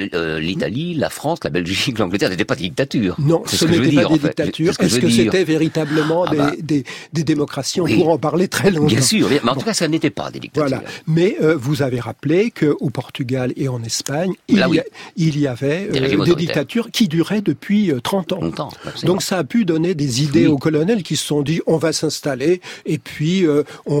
l'Italie, la France, la Belgique, l'Angleterre n'étaient pas des dictatures. Non, ce, n'était pas des dictatures. Est-ce que c'était véritablement ah bah. des, des, démocraties? On pourrait en parler très longtemps. Bien sûr, mais en tout cas, ça n'était pas des dictatures. Voilà. Mais vous avez rappelé qu'au Portugal et en Espagne, il, y, il y, avait des, euh, dictatures qui duraient depuis 30 euh, ans. Donc ça a pu donner des idées aux colonels qui se sont dit on va s'installer et puis euh, on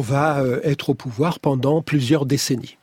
va être au pouvoir pendant plusieurs décennies.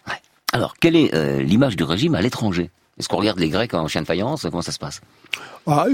Alors, quelle est l'image du régime à l'étranger? Est-ce qu'on regarde les Grecs en chien de faïence? Comment ça se passe? Ah,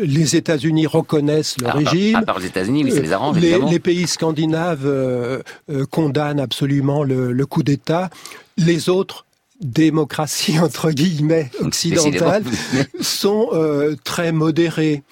les États-Unis reconnaissent le régime. À part les États-Unis, oui, ça les arrange. Les, les pays scandinaves condamnent absolument le, le coup d'État. Les autres démocratie entre guillemets occidentale sont euh, très modérés.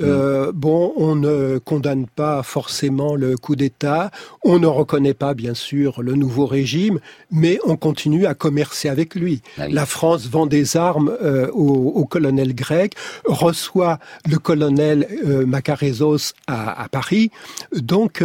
Euh, mm. Bon, on ne condamne pas forcément le coup d'État, on ne reconnaît pas bien sûr le nouveau régime, mais on continue à commercer avec lui. Ah La France vend des armes euh, au, colonel grec, reçoit le colonel euh, Macarezos à, à, Paris, donc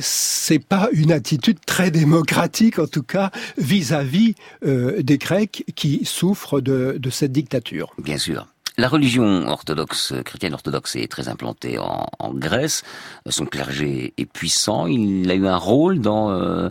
c'est pas une attitude très démocratique en tout cas vis-à-vis euh, des Grecs qui souffrent de, cette dictature. Bien sûr. La religion orthodoxe, chrétienne orthodoxe est très implantée en, Grèce. Son clergé est puissant. Il a eu un rôle dans euh,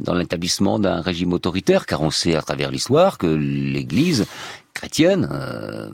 dans l'établissement d'un régime autoritaire, car on sait à travers l'histoire que l'Église chrétienne euh,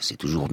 c'est toujours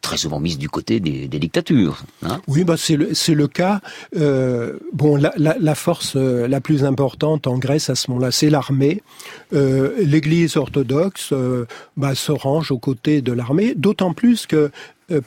très souvent mise du côté des, dictatures. Hein oui, bah c'est le, le cas. Euh, bon, la, force euh, la plus importante en Grèce à ce moment-là, c'est l'armée. Euh, L'Église orthodoxe bah, se range aux côtés de l'armée, d'autant plus que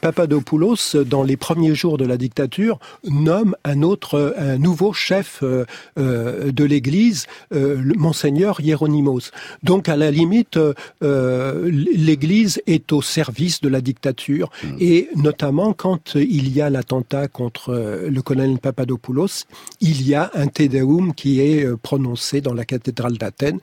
Papadopoulos, dans les premiers jours de la dictature, nomme un autre, un nouveau chef euh, euh, de l'Église, monseigneur Hieronymos. Donc, à la limite, l'Église est au service de la dictature, mmh. et notamment quand il y a l'attentat contre le colonel Papadopoulos, il y a un Te Deum qui est prononcé dans la cathédrale d'Athènes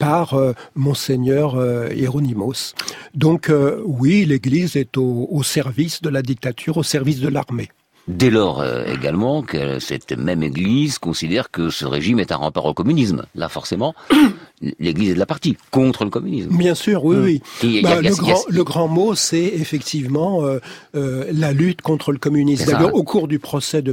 par euh, monseigneur euh, Hieronymus. Donc euh, oui, l'Église est au, service de la dictature, au service de l'armée. Dès lors également que cette même Église considère que ce régime est un rempart au communisme. Là, forcément, l'Église est de la partie contre le communisme. Bien sûr, oui, oui. le, grand, mot, c'est effectivement euh, euh, la lutte contre le communisme. D'ailleurs, au cours du procès de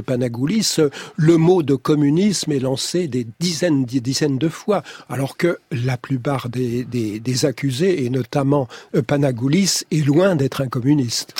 Panagoulis, le mot de communisme est lancé des dizaines, des dizaines de fois, alors que la plupart des, des accusés, et notamment euh, Panagoulis, est loin d'être un communiste.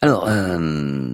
Alors, euh,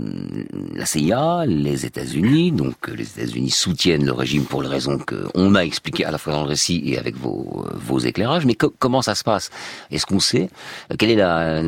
la CIA, les États-Unis, donc euh, les États-Unis soutiennent le régime pour les raisons qu'on a expliquées à la fois dans le récit et avec vos, euh, éclairages. Mais comment ça se passe? Est-ce qu'on sait? Quel est, la,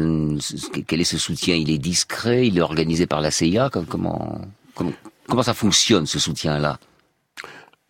quel est ce soutien? Il est discret? Il est organisé par la CIA comment, comment ça fonctionne ce soutien-là?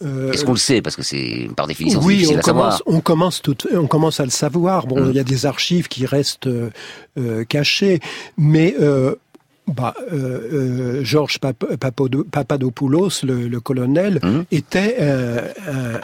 Euh, Est-ce qu'on le sait Parce que c'est par définition oui, difficile on à commence, savoir. On commence, tout, on commence à le savoir. Bon, hum. il y a des archives qui restent euh, cachées, mais euh, bah, euh, euh, Georges Papadopoulos, le, colonel, mmh. était euh,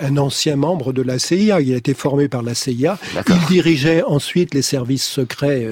un, ancien membre de la CIA. Il a été formé par la CIA. Il dirigeait ensuite les services secrets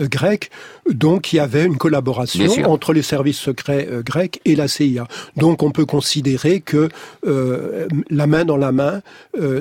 grecs. Donc, il y avait une collaboration entre les services secrets grecs et la CIA. Donc, on peut considérer que la main dans la main,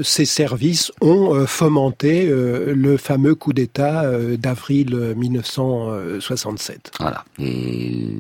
ces services ont fomenté le fameux coup d'État d'avril 1967. Voilà. Et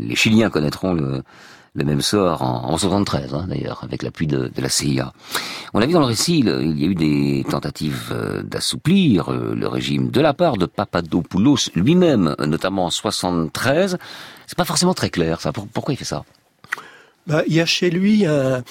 les Chiliens connaîtront le, même sort en, en 73, hein, d'ailleurs, avec l'appui de, la CIA. On a vu dans le récit, il y a eu des tentatives euh, d'assouplir euh, le régime de la part de Papadopoulos lui-même, notamment en 73. C'est pas forcément très clair, ça. Pourquoi il fait ça? Bah, Il y a chez lui un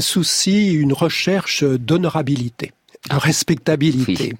souci, une recherche d'honorabilité de respectabilité.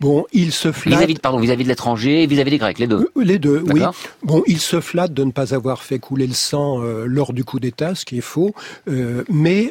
Bon, il se flatte. Vis-à-vis de, pardon, vis-à-vis de l'étranger, vis-à-vis des Grecs, les deux. Euh, les deux, oui. Bon, il se flatte de ne pas avoir fait couler le sang euh, lors du coup d'État, ce qui est faux. Euh, mais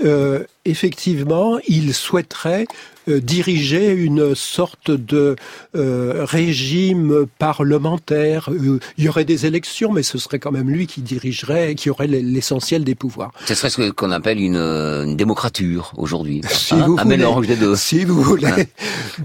effectivement, il souhaiterait euh, diriger une sorte de euh, régime parlementaire. Euh, il y aurait des élections, mais ce serait quand même lui qui dirigerait, qui aurait l'essentiel des pouvoirs. Ce serait ce qu'on appelle une, une démocrature aujourd'hui. Si hein, vous un voulez. mélange des deux. Si vous voulez. Hein.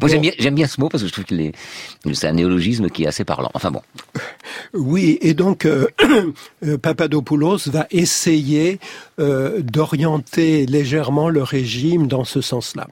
Moi j'aime bien, j'aime bien ce mot parce que je trouve que c'est un néologisme qui est assez parlant. Enfin bon. Oui, et donc Papadopoulos va essayer d'orienter légèrement le régime dans ce sens-là.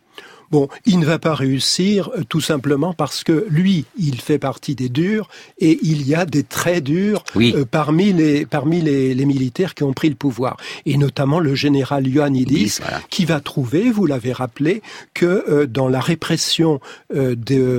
Bon, il ne va pas réussir euh, tout simplement parce que lui, il fait partie des durs et il y a des très durs euh, parmi les parmi les, militaires qui ont pris le pouvoir et notamment le général Ioannidis qui va trouver, vous l'avez rappelé, que euh, dans la répression de,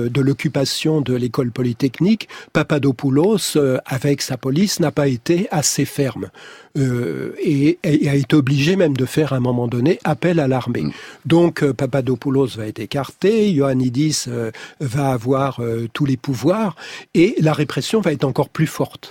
de l'occupation de l'école polytechnique, Papadopoulos avec sa police n'a pas été assez ferme. Euh, et, a été obligé même de faire à un moment donné appel à l'armée. Mm. Donc euh, Papadopoulos va être écarté, Ioannidis euh, va avoir tous les pouvoirs et la répression va être encore plus forte.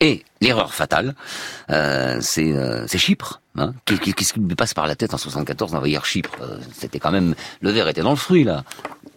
Et l'erreur fatale, c'est Chypre. Hein Qu'est-ce qui me passe par la tête en 74 d'envahir Chypre C'était quand même le verre était dans le fruit là.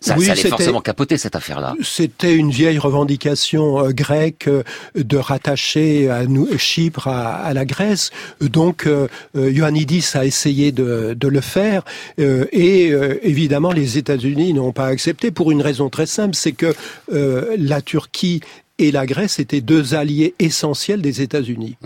Ça, oui, ça allait forcément capoter cette affaire-là. C'était une vieille revendication euh, grecque euh, de rattacher à nous, Chypre à, la Grèce. Donc euh, Ioannidis a essayé de, de le faire et évidemment les États-Unis n'ont pas accepté pour une raison très simple, c'est que la Turquie et la Grèce étaient deux alliés essentiels des États-Unis.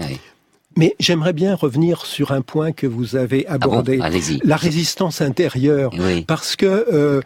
Mais j'aimerais bien revenir sur un point que vous avez ah abordé, la résistance intérieure, parce que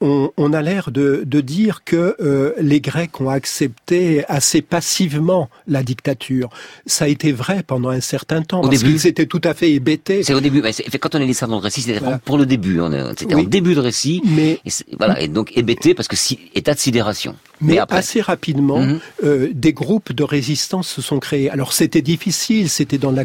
on, a l'air de, dire que euh, les Grecs ont accepté assez passivement la dictature. Ça a été vrai pendant un certain temps, au parce qu'ils étaient tout à fait hébétés. C'est au début, quand on est ça dans le récit, c'était pour le début, c'était en début de récit, mais, et voilà, et donc hébété parce que si, état de sidération. Mais assez rapidement, mhm. euh, des groupes de résistance se sont créés. Alors c'était difficile, c'était dans la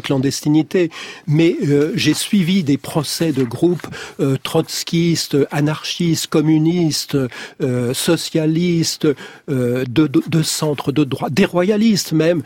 clandestinité, mais euh, j'ai suivi des procès de groupes euh, trotskistes, anarchistes, communistes, euh, socialistes, de, de, de centre de droit, des royalistes même.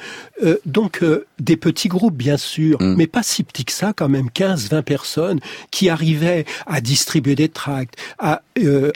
donc des petits groupes bien sûr, mhm. mais pas si petits que ça quand même, 15-20 personnes qui arrivaient à distribuer des tracts, à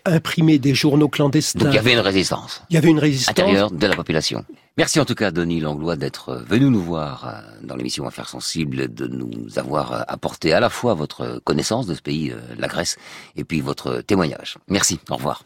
imprimer des journaux clandestins. Donc il y avait une résistance une résistance. Intérieure de la population. Merci en tout cas, Denis Langlois, d'être venu nous voir euh, dans l'émission Affaires sensibles, de nous avoir euh, apporté à la fois votre connaissance de ce pays, euh, la Grèce, et puis votre témoignage. Merci, au revoir.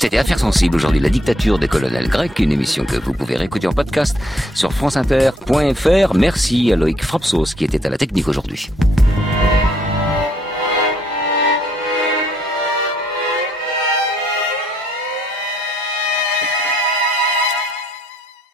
C'était Affaires sensibles aujourd'hui, la dictature des colonels grecs, une émission que vous pouvez réécouter en podcast sur franceinter.fr. Merci à Loïc Frapsos qui était à la technique aujourd'hui.